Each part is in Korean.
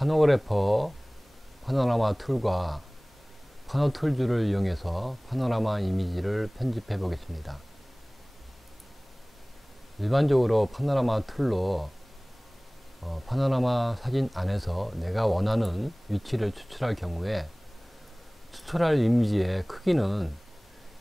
파노그래퍼 파노라마 tool과 Pano Tools를 이용해서 파노라마 이미지를 편집해 보겠습니다. 일반적으로 파노라마 tool로 어, 파노라마 사진 안에서 내가 원하는 위치를 추출할 경우에 추출할 이미지의 크기는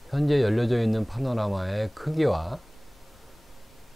현재 열려져 있는 파노라마의 크기와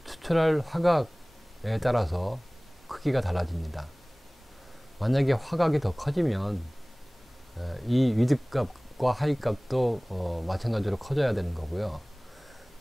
추출할 화각에 따라서 크기가 달라집니다. 만약에 화각이 더 커지면 이 위드값과 하이값도 어 마찬가지로 커져야 되는 거고요.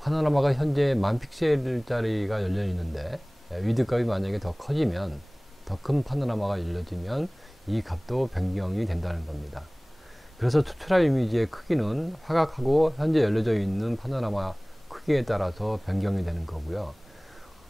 파노라마가 현재 만 픽셀짜리가 열려 있는데 위드값이 만약에 더 커지면 더 큰 파노라마가 열려지면 이 값도 변경이 된다는 겁니다. 그래서 추출할 이미지의 크기는 화각하고 현재 열려져 있는 파노라마 크기에 따라서 변경이 되는 거고요.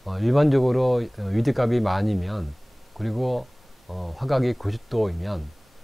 어, 일반적으로 width 값이 만이면 그리고 어, 화각이 90도이면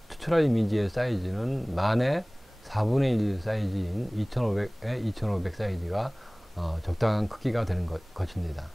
추출할 이미지의 사이즈는 만의 4분의 1 사이즈인 2500에 2500 사이즈가 어, 적당한 크기가 되는 것, 것입니다.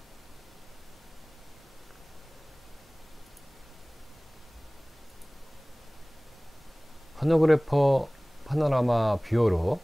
파노그래퍼 파노라마 뷰어로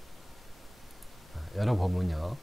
열어보면요.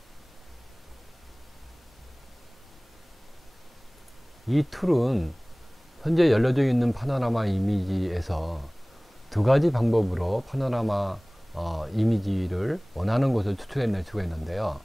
이 툴은 현재 열려져 있는 파노라마 이미지에서 두 가지 방법으로 파노라마 어, 이미지를 원하는 곳을 추출해낼 수가 있는데요.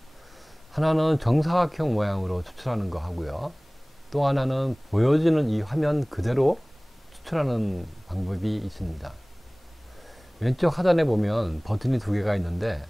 하나는 정사각형 모양으로 추출하는 거 하고요. 또 하나는 보여지는 이 화면 그대로 추출하는 방법이 있습니다. 왼쪽 하단에 보면 버튼이 두 개가 있는데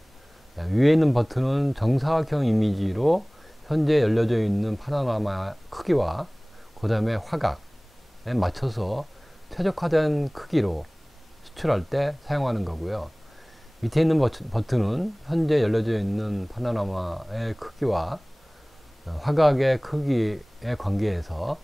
위에 있는 버튼은 정사각형 이미지로 현재 열려져 있는 파노라마 크기와 그 다음에 화각에 맞춰서 최적화된 크기로 수출할 때 사용하는 거고요. 밑에 있는 버튼은 현재 열려져 있는 파노라마의 크기와 화각의 크기에 관계해서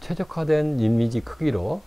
최적화된 이미지 크기로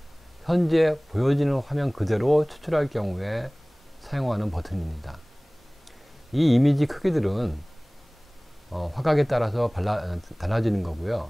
현재 보여지는 화면 그대로 추출할 경우에 사용하는 버튼입니다. 이 이미지 크기들은 어, 화각에 따라서 발라, 달라지는 거고요.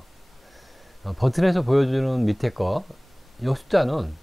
어, 버튼에서 보여주는 밑에 거, 이 숫자는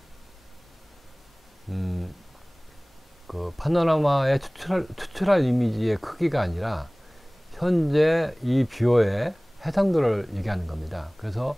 음, 그 파노라마의 추출할, 추출할 이미지의 크기가 아니라 현재 이 뷰어의 해상도를 얘기하는 겁니다. 그래서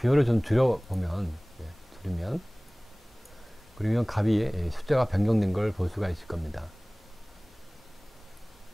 뷰어를 좀 줄여보면, 예, 줄이면 그러면 값이 예, 숫자가 변경된 걸 볼 수가 있을 겁니다.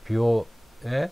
뷰어의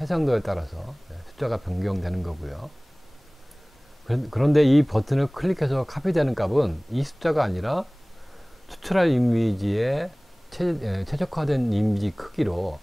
해상도에 따라서 예, 숫자가 변경되는 거고요. 그런데 이 버튼을 클릭해서 카피되는 값은 이 숫자가 아니라 추출할 이미지의 최, 예, 최적화된 이미지 크기로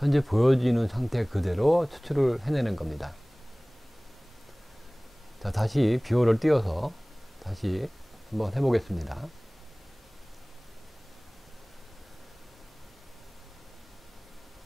현재 보여지는 상태 그대로 추출을 해내는 겁니다. 자, 다시 뷰어를 띄워서 다시 한번 해보겠습니다.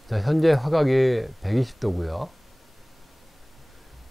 자, 현재 화각이 120도고요.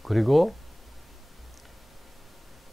그리고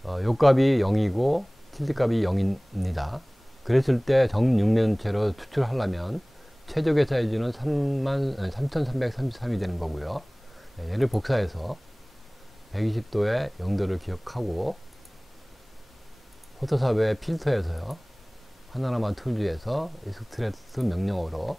어, 요 값이 0이고 틸트 값이 0입니다. 그랬을 때 정육면체로 추출하려면 최적의 사이즈는 3만, 3333이 되는 거고요. 네, 얘를 복사해서 120도의 0도를 기억하고 포토샵의 필터에서요. 하나하나만 툴즈에서 익스트레스 명령어로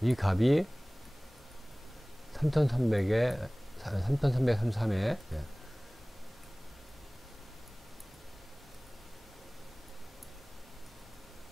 이 값이 3300에 3333에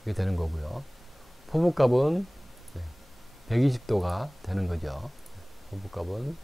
이게 되는 거고요. 포부값은 120도가 되는 거죠. 포부값은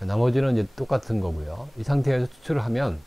나머지는 이제 똑같은 거고요. 이 상태에서 추출을 하면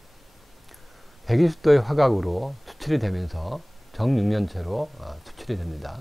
120도의 화각으로 추출이 되면서 정육면체로 어, 추출이 됩니다.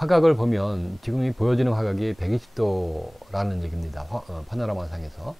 화각을 보면 지금 이 보여지는 화각이 120도라는 얘기입니다. 화, 어, 파노라마 상에서.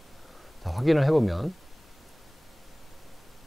자, 확인을 해보면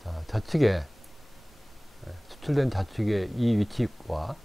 자, 좌측에 예, 수출된 좌측의 이 위치와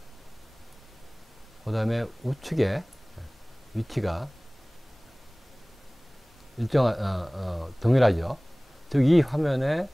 그 다음에 우측의 위치가 일정한 어, 어, 동일하죠. 즉 이 화면에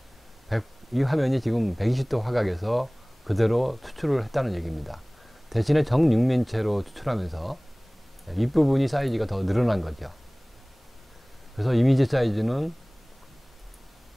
100, 이 화면이 지금 120도 화각에서 그대로 추출을 했다는 얘기입니다. 대신에 정육면체로 추출하면서 윗부분이 사이즈가 더 늘어난 거죠. 그래서 이미지 사이즈는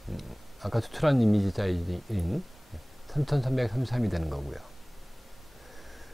음, 아까 추출한 이미지 사이즈인 3333이 되는 거고요.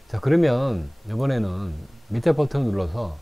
자 그러면 이번에는 밑에 버튼을 눌러서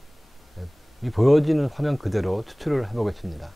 이 보여지는 화면 그대로 추출을 해 보겠습니다.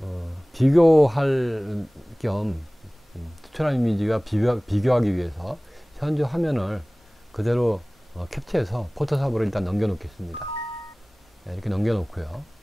어, 비교할 겸 음, 추출한 이미지와 비교, 비교 하기 위해서 현재 화면을 그대로 어, 캡처해서 포토샵으로 일단 넘겨 놓겠습니다. 네, 이렇게 넘겨 놓고요.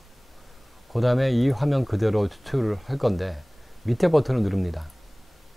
그 다음에 이 화면 그대로 추출을 할 건데 밑에 버튼을 누릅니다.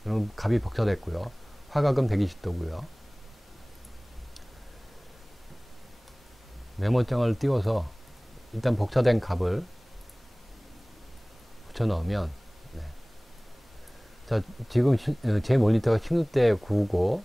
그럼 값이 복사됐고요. 화각은 120도고요. 메모장을 띄워서 일단 복사된 값을 붙여 넣으면 네. 자 지금 시, 어, 제 모니터가 16대 9고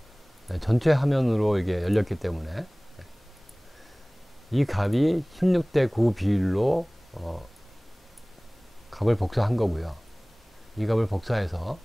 네, 전체 화면으로 이게 열렸기 때문에 네. 이 값이 16대 9 비율로 어, 값을 복사한 거고요. 이 값을 복사해서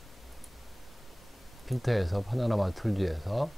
필터에서 파노라마 Tools에서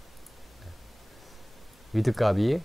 width 값이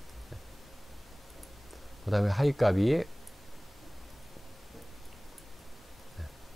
그 다음에 하이 값이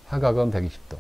하각은 120도.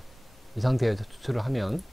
이 상태에서 추출을 하면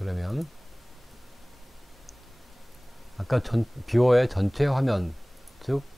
그러면 아까 전, 뷰어의 전체 화면 즉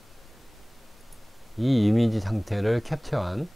이 이미지 상태를 캡처한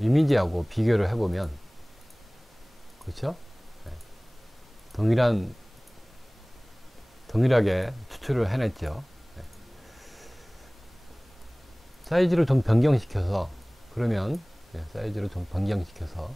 이미지하고 비교를 해보면 그렇죠? 네. 동일한 동일하게 추출을 해냈죠. 네. 사이즈를 좀 변경시켜서 그러면 네, 사이즈를 좀 변경시켜서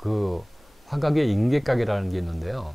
그 화각의 인계각이라는 게 있는데요.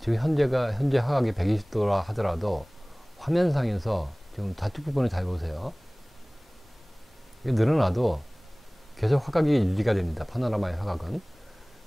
지금 현재가 현재 화각이 120도라 하더라도 화면상에서 지금 좌측 부분을 잘 보세요. 늘어나도 계속 화각이 유지가 됩니다. 파노라마의 화각은.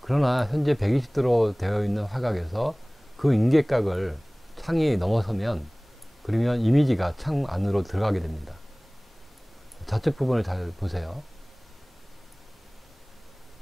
그러나 현재 120도로 되어 있는 화각에서 그 인계각을 창이 넘어서면 그러면 이미지가 창 안으로 들어가게 됩니다. 좌측 부분을 잘 보세요.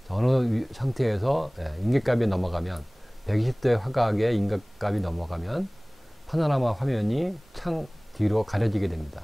어느 상태에서 예, 인계값이 넘어가면 120도의 화각의 인계값이 넘어가면 파노라마 화면이 창 뒤로 가려지게 됩니다.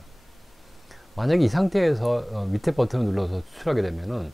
만약에 이 상태에서 어, 밑에 버튼을 눌러서 추출하게 되면은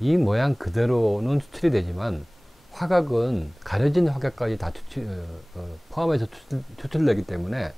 이 모양 그대로는 추출이 되지만 화각은 가려진 화각까지 다 추출, 어, 어, 포함해서 추출, 추출되기 때문에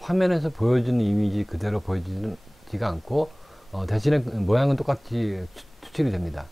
화면에서 보여주는 이미지 그대로 보여지지가 않고 어, 대신에 모양은 똑같이 추 출이 됩니다.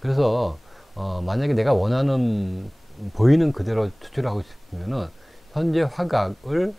그래서 어, 만약에 내가 원하는 보이는 그대로 추출하고 싶으면은 현재 화각을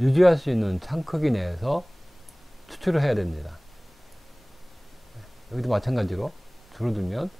유지할 수 있는 창 크기 내에서 추출을 해야 됩니다. 여기도 마찬가지로 줄어들면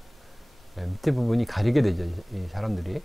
예, 밑에 부분이 가리게 되죠. 이 사람들이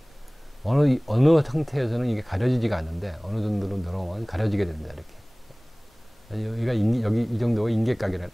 어느 어느 상태에서는 이게 가려지지가 않는데 어느 정도로 늘어오면 가려지게 됩니다. 이렇게 여기가 인, 여기 이 정도가 인계각이라는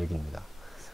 얘기입니다.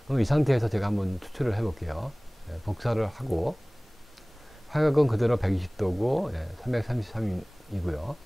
그럼 이 상태에서 제가 한번 추출을 해 볼게요. 예, 복사를 하고 화각은 그대로 120도고 예, 333이고요.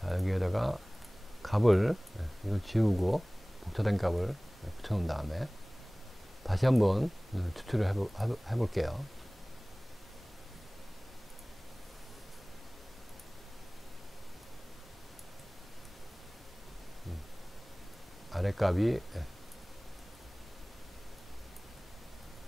자 여기에다가 값을 예, 이거 지우고 복사된 값을 예, 붙여놓은 다음에 다시 한번 음, 추출을 해보, 해볼게요. 음, 아래 값이 예,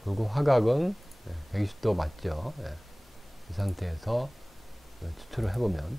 그리고 화각은 120도 맞죠. 예. 이 상태에서 추출을 해보면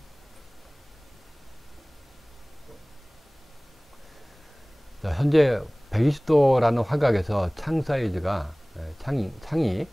자, 현재 120도라는 화각에서 창 사이즈가 예, 창이, 창이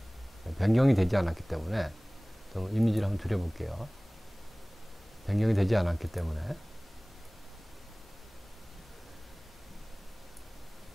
변경이 되지 않았기 때문에 좀 이미지를 한번 줄여볼게요. 변경이 되지 않았기 때문에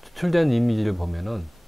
추출된 이미지를 보면은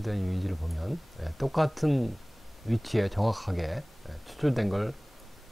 추출된 이미지를 보면 예, 똑같은 위치에 정확하게 예, 추출된 걸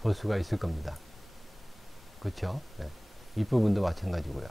볼 수가 있을 겁니다. 그렇죠? 예, 네. 부분도 마찬가지고요.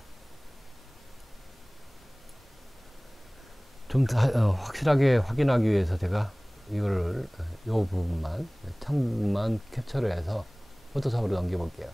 좀 다, 어, 확실하게 확인하기 위해서 제가 이거를 어, 이 부분만 참만 캡처를 해서 포토샵으로 넘겨볼게요.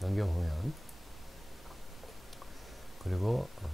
넘겨보면 그리고 어,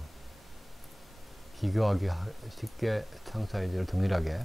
비교하기 하- 쉽게 창 사이즈를 동일하게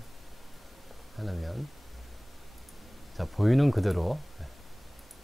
해놓으면 자 보이는 그대로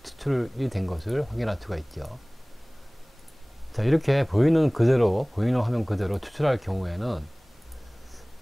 추출이 된 것을 확인할 수가 있죠. 자 이렇게 보이는 그대로 보이는 화면 그대로 추출할 경우에는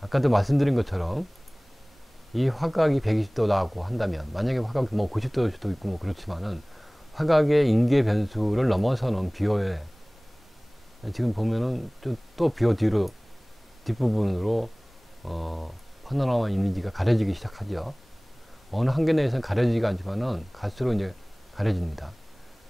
아까도 말씀드린 것처럼 이 화각이 120도라고 한다면 만약에 화각이 뭐 90도일 수도 있고 뭐 그렇지만은 화각의 인계 변수를 넘어서는 비호에 지금 보면은 또, 또 비호 뒤로 뒷부분으로 어, 파노라마 이미지가 가려지기 시작하죠. 어느 한계 내에서는 가려지지가 않지만은 갈수록 이제 가려집니다.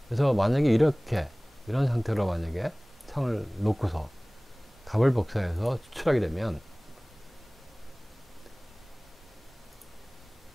그래서 만약에 이렇게 이런 상태로 만약에 창을 놓고서 갑을 복사해서 추출하게 되면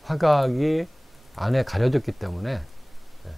화각이 안에 가려졌기 때문에 예,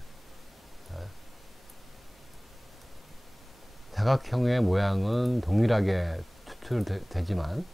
사각형의 모양은 동일하게 추출되지만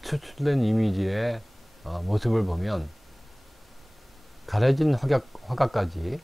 추출된 이미지의 어, 모습을 보면 가려진 화각, 화각까지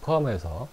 포함해서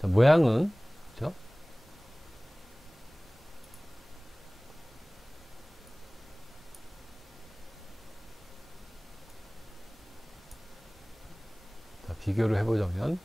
자, 모양은 그죠? 자, 비교를 해보자면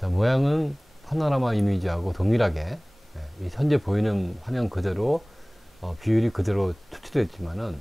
자, 모양은 파노라마 이미지하고 동일하게 예, 이 현재 보이는 화면 그대로 어, 비율이 그대로 추출됐지만은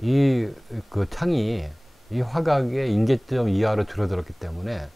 이 그 창이 이 화각의 인계점 이하로 줄어들었기 때문에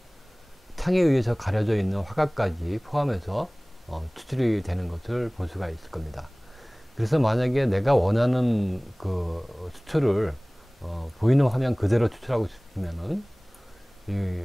창에 의해서 가려져 있는 화각까지 포함해서 어, 추출이 되는 것을 볼 수가 있을 겁니다. 그래서 만약에 내가 원하는 그 추출을 어, 보이는 화면 그대로 추출하고 싶으면은 이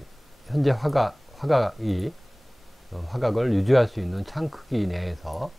현재 화각 화각이 어, 화각을 유지할 수 있는 창 크기 내에서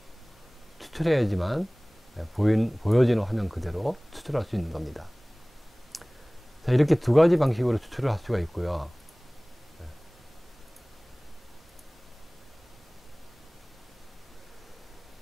추출해야지만 예, 보인, 보여지는 화면 그대로 추출할 수 있는 겁니다. 자, 이렇게 두 가지 방식으로 추출을 할 수가 있고요.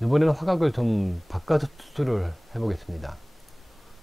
이번에는 화각을 좀 바꿔서 추출을 해보겠습니다.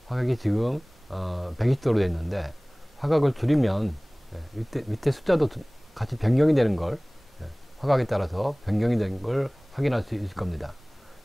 화각이 지금 어, 120도로 됐는데 화각을 줄이면 예, 밑에, 밑에 숫자도 같이 변경이 되는 걸 예, 화각에 따라서 변경이 된 걸 확인할 수 있을 겁니다.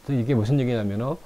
그래서 이게 무슨 얘기냐면은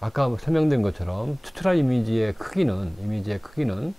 아까 설명된 것처럼 추출할 이미지의 크기는 이미지의 크기는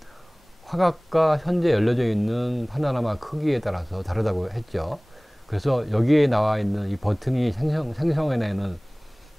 화각과 현재 열려져 있는 파노라마 크기에 따라서 다르다고 했죠. 그래서 여기에 나와 있는 이 버튼이 생성, 생성해내는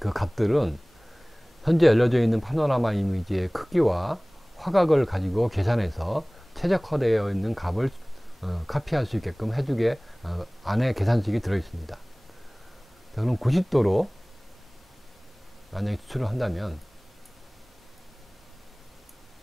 그 값들은 현재 열려져 있는 파노라마 이미지의 크기와 화각을 가지고 계산해서 최적화되어 있는 값을 어, 카피할 수 있게끔 해주게 어, 안에 계산식이 들어 있습니다. 자, 그럼 90도로 만약에 추출을 한다면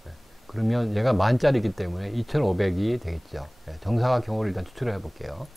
네, 그러면 얘가 만짜리이기 때문에 2500이 되겠죠. 네, 정사각형으로 일단 추출을 해볼게요.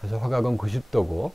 그래서 화각은 90도고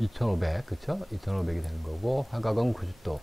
2500, 그쵸? 2500이 되는 거고, 화각은 90도.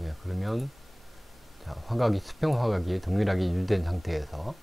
예, 그러면, 자, 화각이, 수평 화각이 동일하게 유지된 상태에서,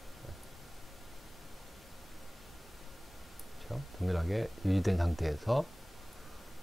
그쵸? 동일하게 유지된 상태에서,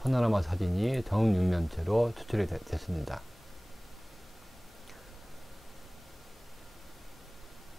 파노라마 사진이 정육면체로 추출이 되, 됐습니다.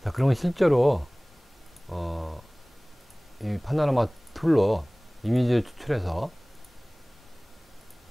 자, 그러면 실제로, 어, 이 파노라마 툴로 이미지를 추출해서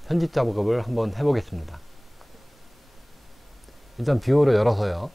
편집 작업을 한번 해보겠습니다. 일단 뷰어로 열어서요.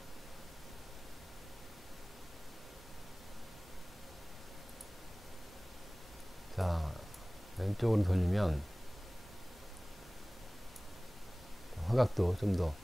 이쪽으로 돌리면 화각도 좀 더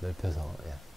넓혀서 예.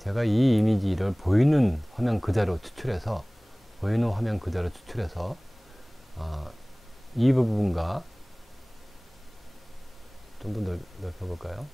제가 이 이미지를 보이는 화면 그대로 추출해서 보이는 화면 그대로 추출해서 어, 이 부분과 좀 더 넓혀볼까요?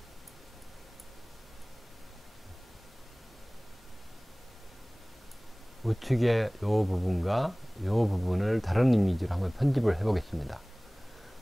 우측의 요 부분과 요 부분을 다른 이미지로 한번 편집을 해 보겠습니다.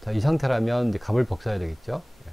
자, 이 상태라면 이제 값을 복사해야 되겠죠? 예.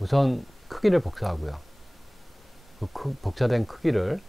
우선 크기를 복사하고요. 그 크, 복사된 크기를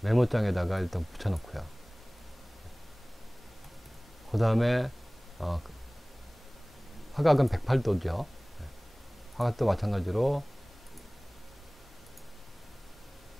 메모장에다가 일단 붙여놓고요. 그 다음에 어, 화각은 108도죠. 화각도 마찬가지로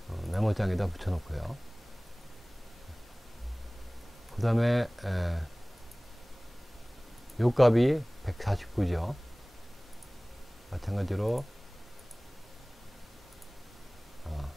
어, 메모장에다 붙여놓고요. 그 다음에 요 값이 149죠. 마찬가지로 어,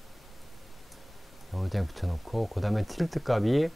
메모장에 붙여놓고 그 다음에 틸트 값이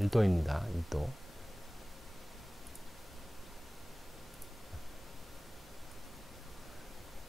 1도입니다. 1도.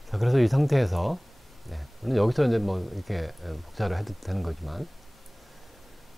자, 그래서 이 상태에서 네. 물론 여기서 이제 뭐 이렇게 복사를 해도 되는 거지만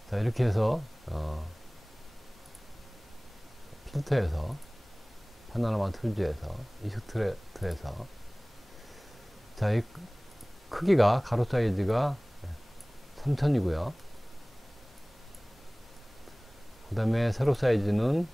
자 이렇게 해서 어, 필터에서 파노라마 툴즈에서 이식트에서 자 이 크기가 가로 사이즈가 3000이고요 그 다음에 세로 사이즈는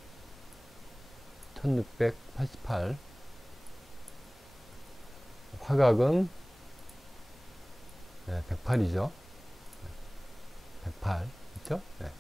1688 화각은 네, 108이죠. 108. 있죠? 네.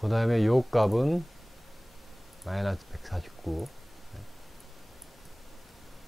그 다음에 요 값은 마이너스 149.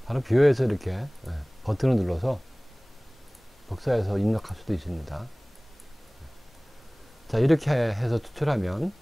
네. 바로 뷰에서 이렇게 네, 버튼을 눌러서 복사해서 입력할 수도 있습니다. 자, 이렇게 해서 추출하면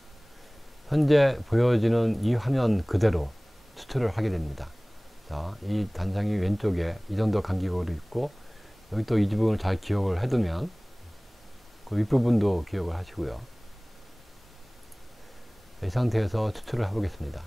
현재 보여지는 이 화면 그대로 추출을 하게 됩니다. 자, 이 단상이 왼쪽에 이 정도 간격으로 있고 여기 또 이 부분을 잘 기억을 해두면 그 윗부분도 기억을 하시고요. 이 상태에서 추출을 해보겠습니다.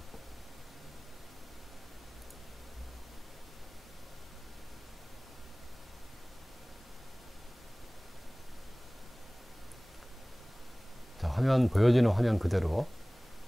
자, 화면 보여지는 화면 그대로.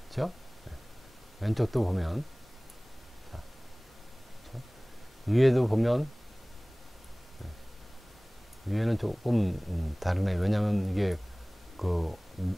그렇죠? 왼쪽도 보면. 위에도 보면. 네. 위에는 조금 음, 다르네. 왜냐면 이게 그 음,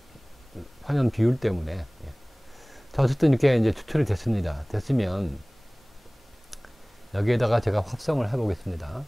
화면 비율 때문에. 예. 자 어쨌든 이렇게 이제 추출이 됐습니다. 됐으면 여기에다가 제가 합성을 해 보겠습니다.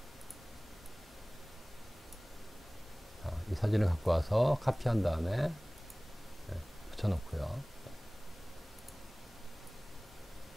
이 사진을 갖고 와서 카피한 다음에 네, 붙여 놓고요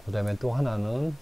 그 다음에 또 하나는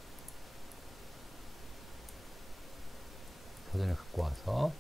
사진을 갖고 와서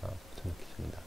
붙여놓겠습니다.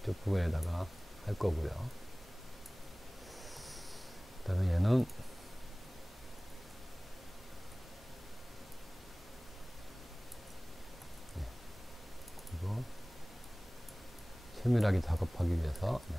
이쪽 부분에다가 할 거고요. 그 다음에 얘는 그리고 세밀하게 작업하기 위해서 네.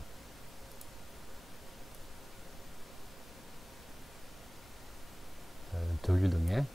조규등에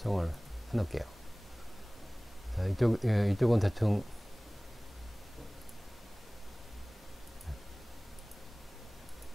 이렇게 합성을 해 놓을게요. 자, 이쪽, 예, 이쪽은 대충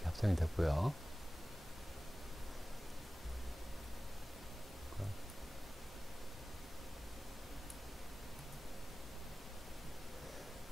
합성이 됐고요.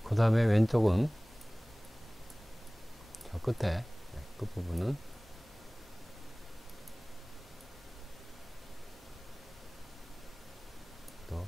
그 다음에 왼쪽은 저 끝에 네, 끝부분은 또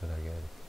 간편하게 이렇게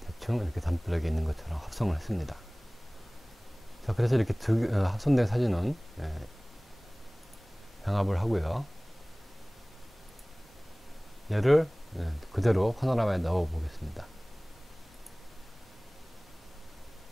대충 이렇게 담벼락에 있는 것처럼 합성을 했습니다. 자, 그래서 이렇게 두, 어, 합성된 사진은 예, 병합을 하고요. 얘를 예, 그대로 파노라마에 넣어 보겠습니다.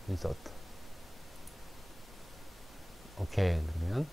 인서트. 오케이 누르면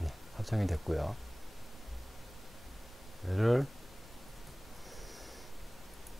네, 합성이 됐고요. 얘를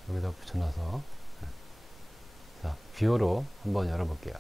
여기다 붙여놔서 네. 자 뷰어로 한번 열어볼게요.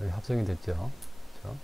여기 합성이 됐죠? 그렇죠?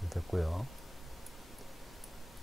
네. 됐고요.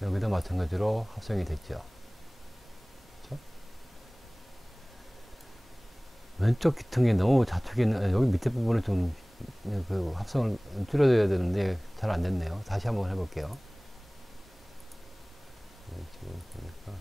여기도 마찬가지로 합성이 됐죠. 왼쪽 귀퉁이 너무 좌측에 있는 여기 밑에 부분을 좀 그 합성을 줄여줘야 되는데 잘 안 됐네요. 다시 한번 해볼게요. 네, 지금 보니까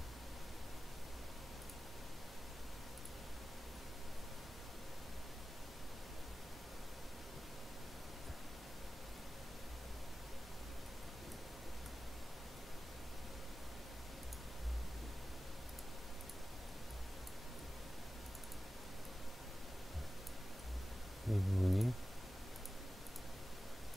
이 부분이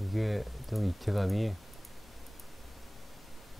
이게 좀 입체감이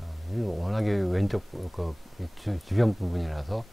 아, 이게 워낙에 왼쪽 그 주, 주변 부분이라서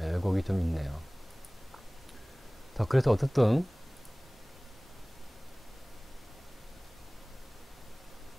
예, 왜곡이 좀 있네요. 자, 그래서 어쨌든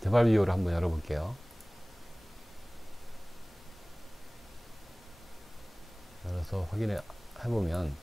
개발 비율을 한번 열어볼게요. 열어서 확인해 해보면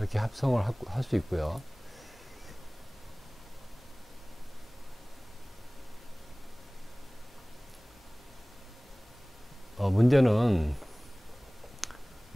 이렇게 합성을 할 수 있고요. 어, 문제는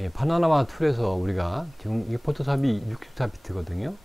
예, 파노라마 툴에서 우리가 지금 이게 포토샵이 64비트거든요.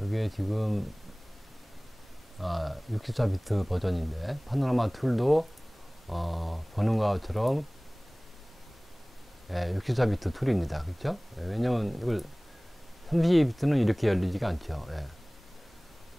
여기에 지금 아, 64비트 버전인데 파노라마 툴도 어, 보는 것처럼 예, 64비트 툴입니다. 그렇죠? 예, 왜냐면 이걸 32비트는 이렇게 열리지가 않죠. 예.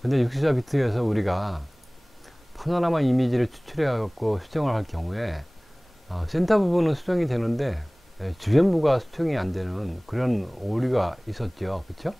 근데 64비트에서 우리가 파노라마 이미지를 추출해 갖고 수정을 할 경우에 어, 센터 부분은 수정이 되는데 예, 주변부가 수정이 안 되는 그런 오류가 있었죠. 그쵸?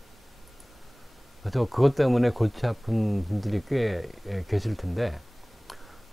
그래서 그것 때문에 골치 아픈 분들이 꽤 예, 계실 텐데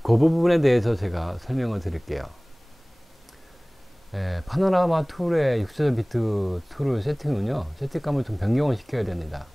그 부분에 대해서 제가 설명을 드릴게요. 예, 파노라마 툴의 64비트 툴을 세팅은요, 세팅값을 좀 변경을 시켜야 됩니다.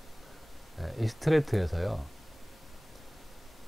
예, extract에서요,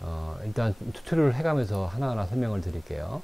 어, 일단 추출을 해가면서 하나하나 설명을 드릴게요.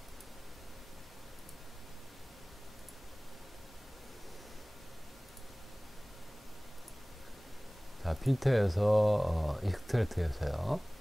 자, 필터에서, 어, extract에서요.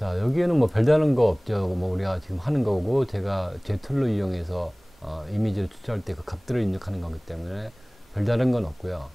자 여기에는 뭐 별다른 거 없죠. 뭐 우리가 지금 하는 거고 제가 제 툴로 이용해서 어, 이미지를 추출할 때 그 값들을 입력하는 거기 때문에 별다른 건 없고요.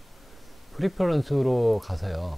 preference로 가서요.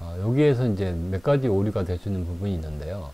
어, 여기에서 이제 몇 가지 오류가 될 수 있는 부분이 있는데요.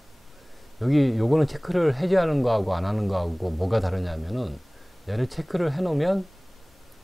여기 요거는 체크를 해제하는 거하고 안 하는 거하고 뭐가 다르냐면은 얘를 체크를 해 놓으면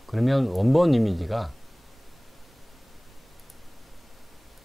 그러면 원본 이미지가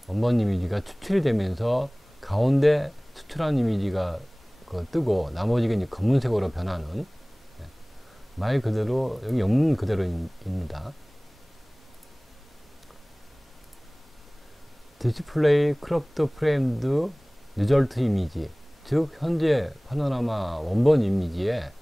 원본 이미지가 추출이 되면서 가운데 추출한 이미지가 그 뜨고 나머지가 이제 검은색으로 변하는 예. 말 그대로 여기 영문 그대로입니다. display cropped framed result image 즉 현재 파노라마 원본 이미지에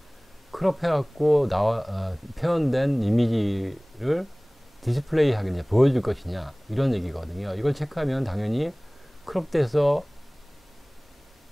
crop 해갖고 나와 어, 표현된 이미지를 디스플레이 하겠냐 보여줄 것이냐 이런 얘기거든요. 이걸 체크하면 당연히 crop돼서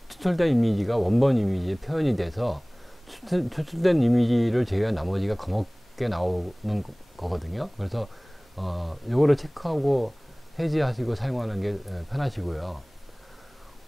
추출된 이미지가 원본 이미지에 표현이 돼서 추출, 추출 된 이미지를 제외한 나머지가 검게 나오는 거거든요. 그래서 어, 요거를 체크하고 해지하시고 사용하는 게 편하시고요.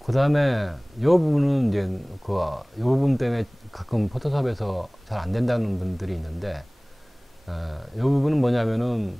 그 다음에 이 부분은 이제 그 요 부분 때문에 가끔 포토샵에서 잘 안 된다는 분들이 있는데 어, 이 부분은 뭐냐면은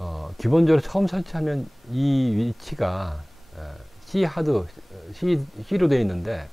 어, 기본적으로 처음 설치하면 이 위치가 어, C 하드 C, C로 되어 있는데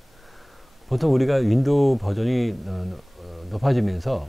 보통 우리가 윈도우 버전이 어, 어, 높아지면서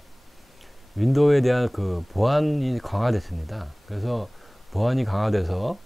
윈도우에 대한 그 보안이 강화됐습니다. 그래서 보안이 강화돼서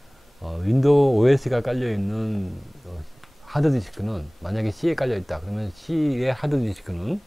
어, 윈도우 OS가 깔려 있는 어, 하드디스크는 만약에 C에 깔려 있다 그러면 C의 하드디스크는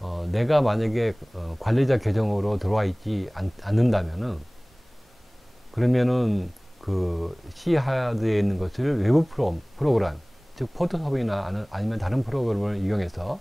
어, 내가 만약에 어, 관리자 계정으로 들어와 있지 않, 않는다면은 그러면은 그 C 하드에 있는 것을 외부 프로, 프로그램 즉 포토샵이나 아니면 다른 프로그램을 이용해서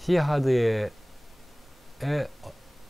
C 하드에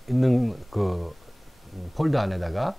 있는 그 폴더 안에다가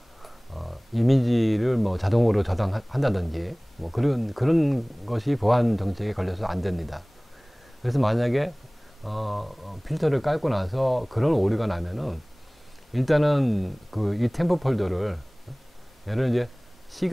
어, 이미지를 뭐 자동으로 저장한다든지 뭐 그런 그런 것이 보안 정책에 걸려서 안 됩니다. 그래서 만약에 어, 어 필터를 깔고 나서 그런 오류가 나면은 일단은 그 이 temp 폴더를 예를 이제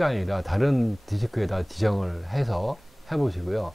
아니라 다른 디스크에다 지정을 해서 해보시고요.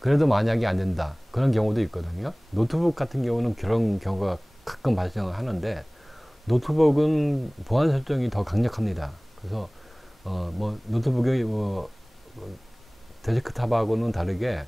그래도 만약에 안 된다 그런 경우도 있거든요. 노트북 같은 경우는 그런 경우가 가끔 발생을 하는데 노트북은 보안 설정이 더 강력합니다. 그래서 어 뭐 노트북이 뭐, 뭐 데스크탑하고는 다르게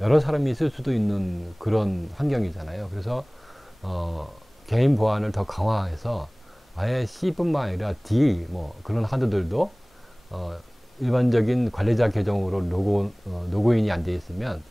여러 사람이 쓸 수도 있는 그런 환경이잖아요. 그래서 어 개인 보안을 더 강화해서 아예 C뿐만 아니라 D 뭐 그런 하드들도 어 일반적인 관리자 계정으로 로고, 어, 로그인이 안 되어 있으면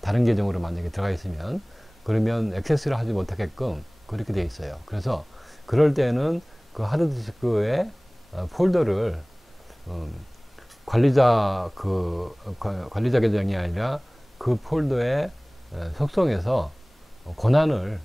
다른 계정으로 만약에 들어가 있으면 그러면 액세스를 하지 못하게끔 그렇게 되어 있어요. 그래서 그럴 때는 그 하드디스크에 어, 폴더를 음, 관리자 그 관리자 계정이 아니라 그 폴더에 속성에서 권한을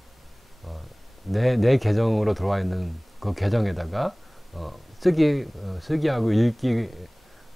어, 내, 내 계정으로 들어와 있는 그 계정에다가 어, 쓰기 어, 쓰기하고 읽기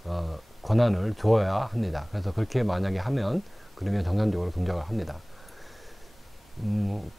어, 권한을 주어야 합니다. 그래서 그렇게 만약에 하면 그러면 정상적으로 동작을 합니다. 음,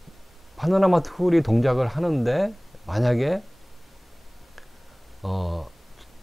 파노라마 툴이 동작을 하는데 만약에 어,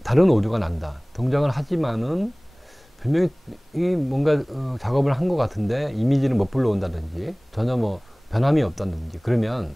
다른 오류가 난다. 동작을 하지만은 분명히 뭔가 어, 작업을 한 것 같은데 이미지를 못 불러온다든지 전혀 뭐 변함이 없다든지 그러면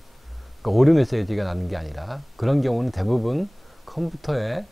그러니까 오류 메시지가 나는 게 아니라 그런 경우는 대부분 컴퓨터의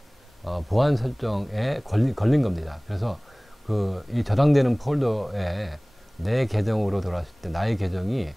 어, 보안 설정에 걸린, 걸린 겁니다. 그래서 그 이 저장되는 폴더에 내 계정으로 들어왔을 때 나의 계정이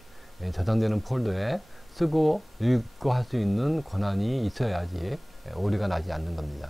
저장되는 폴더에 쓰고 읽고 할 수 있는 권한이 있어야지 오류가 나지 않는 겁니다.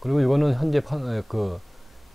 그리고 이거는 현재 그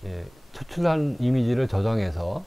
예, 추출한 이미지를 저장해서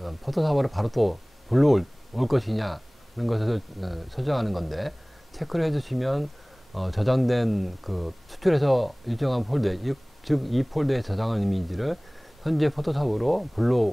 어, 포토샵으로 바로 또 불러올 올 것이냐 것을 어, 설정하는 건데 체크를 해주시면 어, 저장된 그 추출해서 일정한 폴더 즉 이 폴더에 저장한 이미지를 현재 포토샵으로 불러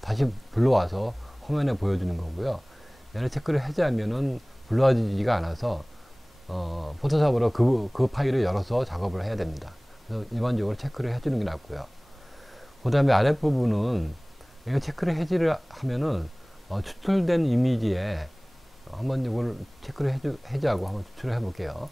다시 불러와서 화면에 보여주는 거고요. 얘를 체크를 해제하면은 불러지지가 않아서 어, 포토샵으로 그, 그 파일을 열어서 작업을 해야 됩니다. 그래서 일반적으로 체크를 해주는 게 낫고요. 그 다음에 아랫부분은 이거 체크를 해지를 하면은 어, 추출된 이미지에 한번 이걸 체크를 해주, 해자고 한번 추출을 해볼게요.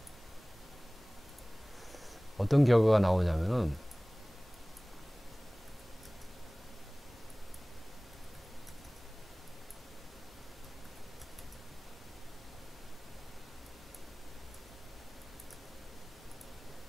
어떤 결과가 나오냐면은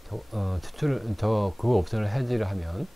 저, 어, 추출, 저그 옵션을 해지를 하면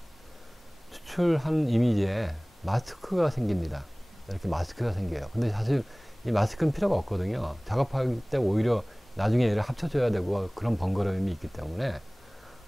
추출한 이미지에 마스크가 생깁니다. 이렇게 마스크가 생겨요. 근데 사실 이 마스크는 필요가 없거든요. 작업할 때 오히려 나중에 얘를 합쳐줘야 되고 그런 번거로움이 있기 때문에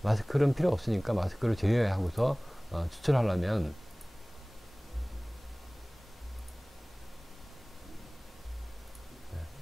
마스크는 필요 없으니까 마스크를 제외하고서 어, 추출하려면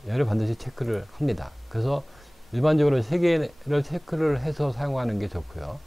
얘를 반드시 체크를 합니다. 그래서 일반적으로 세 개를 체크를 해서 사용하는 게 좋고요.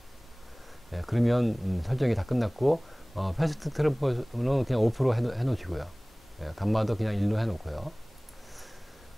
예, 그러면 음, 설정이 다 끝났고 어, 패스트 트랜스포는 그냥 5% 해, 해 놓으시고요. 예, 감마도 그냥 1로 해 놓고요.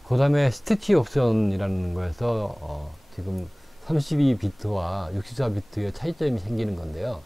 그 다음에 스티치 옵션이라는 거에서 어, 지금 32비트와 64비트의 차이점이 생기는 건데요.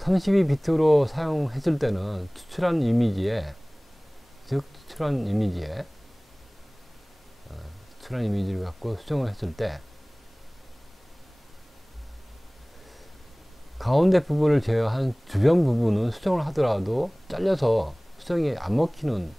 32비트로 사용했을 때는 추출한 이미지에 즉 추출한 이미지에 어, 추출한 이미지를 갖고 수정을 했을 때 가운데 부분을 제외한 주변 부분은 수정을 하더라도 잘려서 수정이 안 먹히는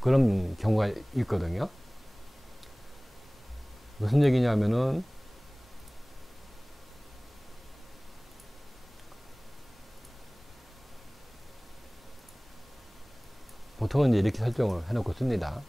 그런 경우가 있거든요. 무슨 얘기냐면은 보통은 이렇게 설정을 해놓고 씁니다.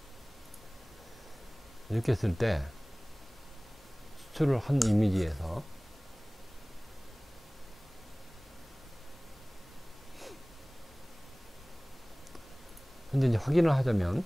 이렇게 했을 때 수출을 한 이미지에서 현재 이제 확인을 하자면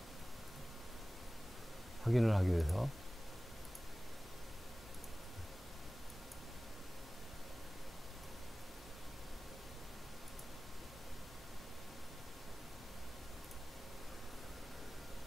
확인을 하기 위해서.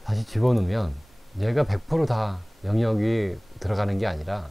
다시 집어넣으면 얘가 100%다 영역이 들어가는 게 아니라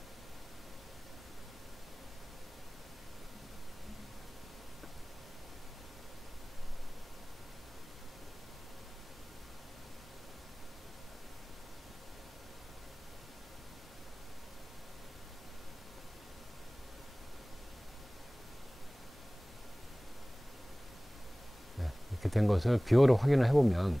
네, 이렇게 된 것을 비호로 확인을 해보면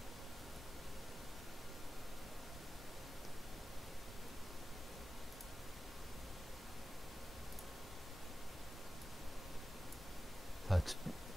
자, 추-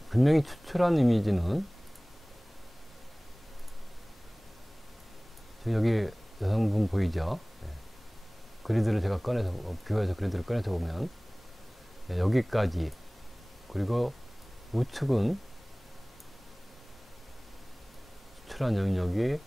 분명히 추출한 이미지는 여기 여성분 보이죠? 네. 그리드를 제가 꺼내서 어, 뷰에서 그리드를 꺼내서 보면 네, 여기까지 그리고 우측은 추출한 영역이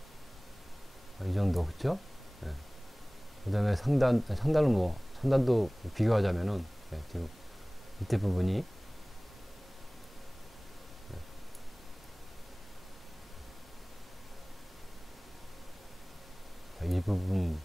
이 정도 그죠? 그 다음에 상단 상단은 뭐 상단도 비교하자면은 네, 지금 밑에 부분이. 자, 이 부분.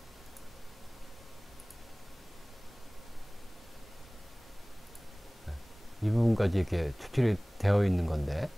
네, 이 부분까지 이렇게 추출이 되어 있는 건데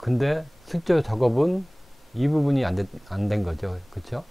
근데 실제 작업은 이 부분이 안 된 거죠 그쵸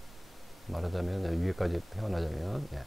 말하자면 위에까지 표현하자면 예.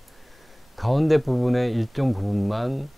가운데 부분의 일정 부분만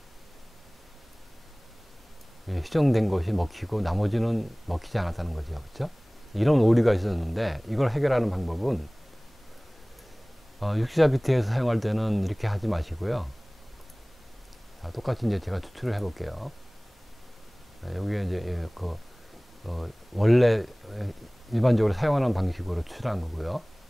예, 수정된 것이 먹히고 나머지는 먹히지 않았다는 거죠 그쵸 이런 오류가 있었는데 이걸 해결하는 방법은 어, 64비트에서 사용할 때는 이렇게 하지 마시고요. 자, 똑같이 이제 제가 추출을 해 볼게요. 여기에 이제 예, 그 어, 원래 일반적으로 사용하는 방식으로 추출한 거고요.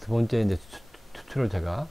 두 번째 이제 추, 추출을 제가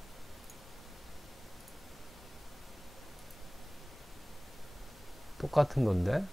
똑같은 건데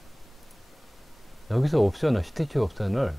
여기서 옵션을 스티치 옵션을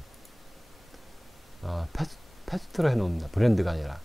어, 패스, 패스트로 해 놓습니다. 브랜드가 아니라.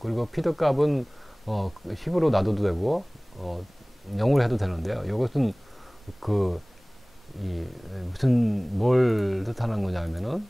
그리고 피드 값은 어, 10으로 놔둬도 되고 어, 0으로 해도 되는데요. 이것은 그 이, 무슨 뭘 뜻하는 거냐면은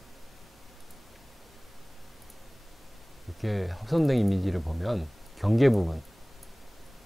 이렇게 합선된 이미지를 보면 경계 부분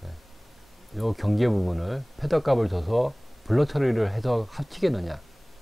네. 요 경계 부분을 패더 값을 줘서 블러 처리를 해서 합치겠느냐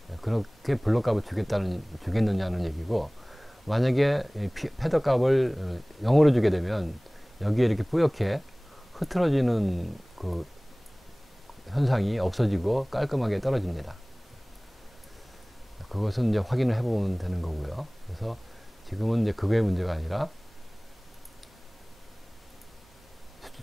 네. 그렇게 블러 값을 주겠다는 주겠느냐는 얘기고 만약에 패더 값을 0으로 주게 되면 여기에 이렇게 뿌옇게 흐트러지는 그 현상이 없어지고 깔끔하게 떨어집니다. 그것은 이제 확인을 해보면 되는 거고요. 그래서 지금은 이제 그게 문제가 아니라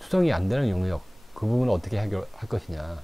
수정이 안 되는 영역 그 부분을 어떻게 해결할 것이냐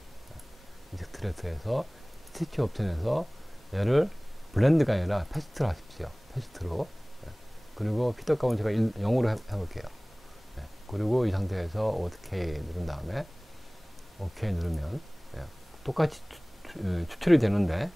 인젝트레스에서 스티치 옵션에서 얘를 blend가 아니라 fast로 하십시오 fast로 네. 그리고 feather 값은 제가 1, 0으로 해, 해볼게요 네. 그리고 이 상태에서 OK 누른 다음에 OK 누르면. 네. 똑같이 추, 추, 추출이 되는데.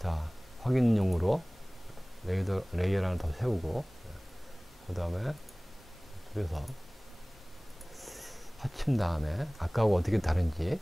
자 확인용으로 레이더, 레이어를 하나 더 세우고. 그 다음에 줄여서 합친 다음에 아까하고 어떻게 다른지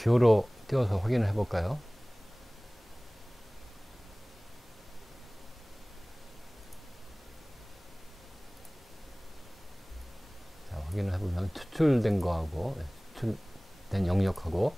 자, 뷰로 띄워서 확인을 해 볼까요? 자, 확인을 해보면 추출된 거하고 네, 추출된 영역하고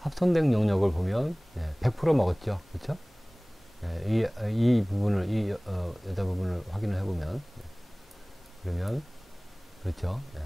합성된 영역을 보면 네, 100% 먹었죠, 그렇죠? 네, 이, 이 부분을 이 어, 여자 부분을 확인을 해보면 네. 그러면 그렇죠. 네.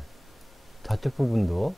좌측 부분도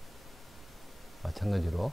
마찬가지로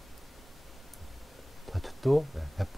좌측도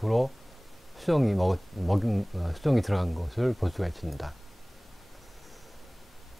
100% 수정이 먹, 먹인, 어, 수정이 들어간 것을 볼 수가 있습니다.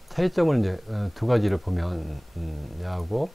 차이점을 이제 어, 두 가지를 보면 음, 얘하고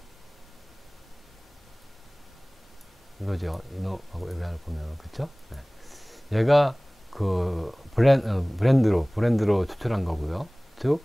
이거죠. 이놈하고 얘를 보면 그쵸? 네. 얘가 그 브랜, 어, 브랜드로 브랜드로 추출한 거고요. 즉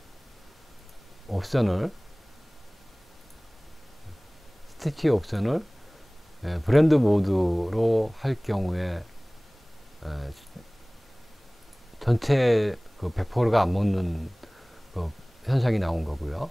옵션을 스티치 옵션을 예, 브랜드 모드로 할 경우에 예, 전체 그 100%가 안 먹는 그 현상이 나온 거고요.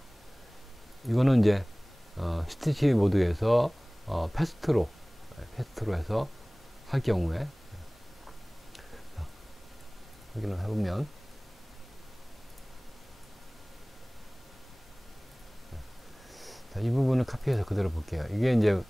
이거는 이제 어, 스티치 모드에서 어, 패스트로 예, 패스트로 해서 할 경우에 확인을 해보면 자, 이 부분을 카피해서 그대로 볼게요. 이게 이제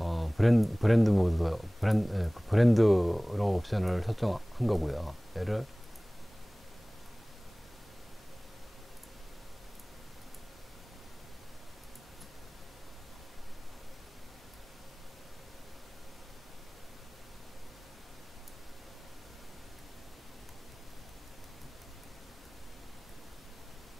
어, 브랜드, 브랜드 모드, 브랜드, 예, 그 브랜드로 옵션을 설정한 거고요. 얘를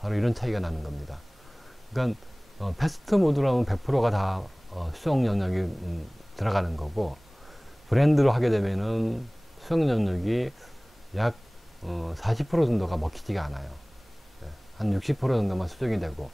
바로 이런 차이가 나는 겁니다. 그러니까 어, 패스트 모드라면 100%가 다 어, 수정 영역이 음, 들어가는 거고 브랜드로 하게 되면은 수정 영역이 약 어, 40% 정도가 먹히지가 않아요. 네, 한60% 정도만 수정이 되고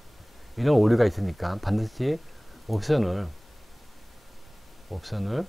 이런 오류가 있으니까 반드시 옵션을 옵션을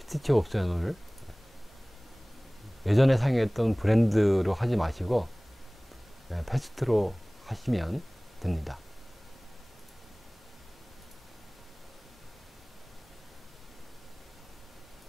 스티치 옵션을 예전에 사용했던 브랜드로 하지 마시고 네, 패스트로 하시면 됩니다.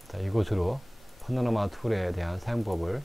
자, 이것으로 파노라마 툴에 대한 사용법을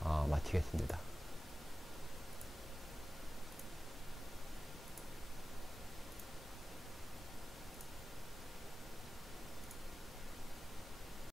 어, 마치겠습니다.